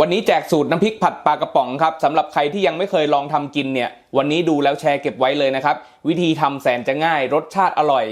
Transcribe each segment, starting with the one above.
วันนี้แจกสูตรน้ำพริกผัดปลากระป๋องครับสำหรับใครที่ยังไม่เคยลองทำกินเนี่ย วันนี้ดูแล้วแชร์เก็บไว้เลยนะครับ วิธีทำแสนจะง่าย รสชาติอร่อย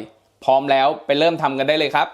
พร้อมแล้วไปเริ่มทำกันได้เลยครับ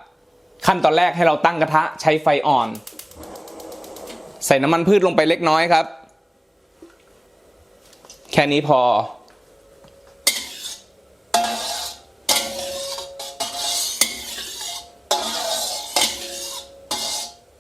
ขั้นตอนแรกให้เราตั้งกระทะใช้ไฟอ่อน ใส่น้ำมันพืชลงไปเล็กน้อยครับ แค่นี้พอ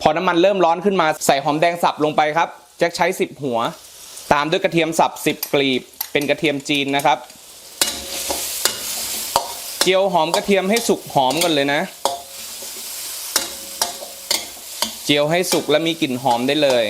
อน้ำมันเริ่มร้อนขึ้นมาใส่หอมแดงสับลงไปครับแจ็คใช้ 10 หัว ตามด้วยกระเทียมสับ 10 กลีบ เป็นกระเทียมจีนนะครับ เจียวหอมกระเทียมให้สุกหอมก่อนเลยนะ เจียวให้สุกและมีกลิ่นหอมได้เลย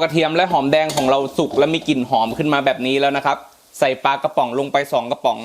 อกระเทียมและหอมแดงของเราสุกและมีกลิ่นหอมขึ้นมาแบบนี้แล้วนะครับ ใส่ปลากระป๋องลงไปสองกระป๋อง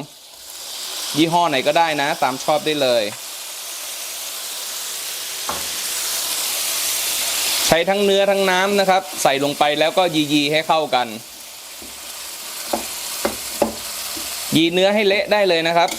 ยี่ห้อไหนก็ได้นะ ตามชอบได้เลย ใช้ทั้งเนื้อทั้งน้ำนะครับ ใส่ลงไปแล้วก็ยียีให้เข้ากัน ยีเนื้อให้เละได้เลยนะครับ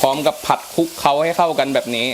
พร้อมกับผัดคลุกเค้าให้เข้ากันแบบนี้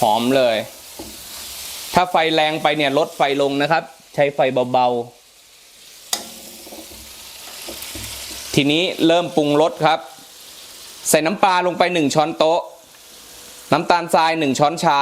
หอมเลย ถ้าไฟแรงไปเนี่ยลดไฟลงนะครับ ใช้ไฟเบาๆ ทีนี้เริ่มปรุงรสครับ ใส่น้ำปลาลงไปหนึ่งช้อนโต๊ะ น้ำตาลทรายหนึ่งช้อนชา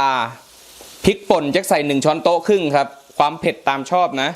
พริกป่นจะใส่หนึ่งช้อนโต๊ะครึ่งครับ ความเผ็ดตามชอบนะ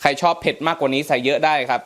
ใครชอบเผ็ดมากกว่านี้ใส่เยอะได้ครับ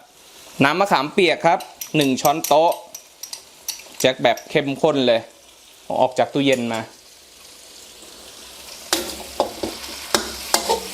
น้ำมะขามเปียกครับหนึ่งช้อนโต๊ะแจ็คแบบเข้มข้นเลย ออกจากตู้เย็นมา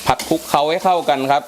ผัดคลุกเขาให้เข้ากันครับ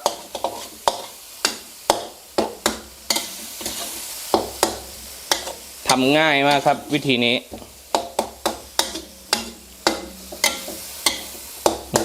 ทำง่ายมากครับวิธีนี้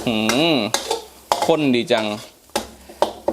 หือข้นดีจัง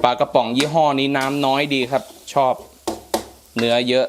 ปลากระป๋องยี่ห้อนี้น้ำน้อยดีครับ ชอบ เนื้อเยอะ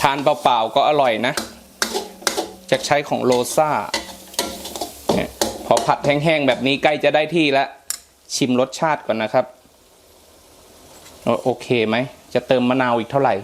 ทานเปล่าๆก็อร่อยนะ จะใช้ของโลซ่าพอผัดแห้งๆแบบนี้ใกล้จะได้ที่แล้ว ชิมรสชาติก่อนนะครับ โอโอเคไหม จะเติมมะนาวอีกเท่าไหร่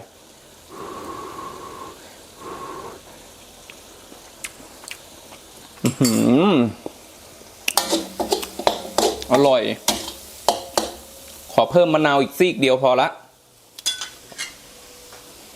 หอร่อย ขอเพิ่มมะนาวอีกซีกเดียวพอละ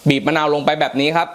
บีบมะนาวลงไปแบบนี้ครับ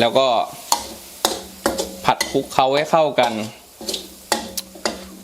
แล้วก็ผัดคลุกเค้าให้เข้ากัน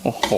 โอ้โห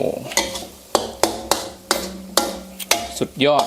สุดยอด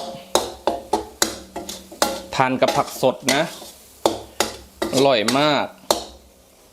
ทานกับผักสดนะ อร่อยมาก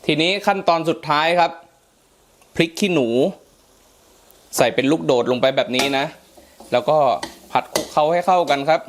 ทีนี้ขั้นตอนสุดท้ายครับ พริกขี้หนู ใส่เป็นลูกโดดลงไปแบบนี้นะ แล้วก็ผัดคลุกเค้าให้เข้ากันครับ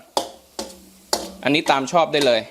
อันนี้ตามชอบได้เลย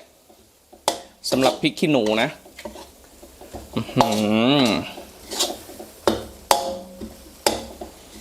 สำหรับพริกขี้หนูนะ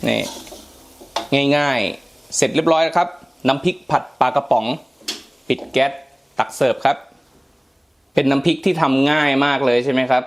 นี่ง่ายๆ เสร็จเรียบร้อยแล้วครับ น้ำพริกผัดปลากระป๋อง ปิดแก๊สตักเสิร์ฟครับ เป็นน้ำพริกที่ทำง่ายมากเลยใช่ไหมครับ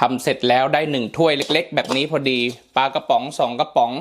ทำเสร็จแล้วได้หนึ่งถ้วยเล็ก ๆ แบบนี้พอดีปลากระป๋องสองกระป๋อง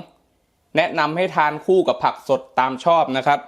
แนะนำให้ทานคู่กับผักสดตามชอบนะครับ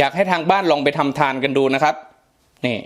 อยากให้ทางบ้านลองไปทำทานกันดูนะครับ นี่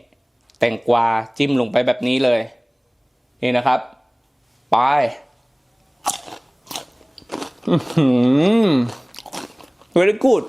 แตงกวาจิ้มลงไปแบบนี้เลย นี่นะครับ ไปอือหือ very good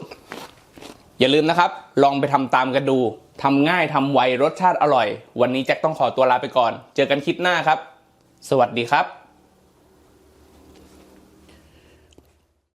อย่าลืมนะครับ ลองไปทำตามกันดูทำง่ายทำไวรสชาติอร่อย วันนี้แจ็คต้องขอตัวลาไปก่อน เจอกันคลิปหน้าครับ สวัสดีครับ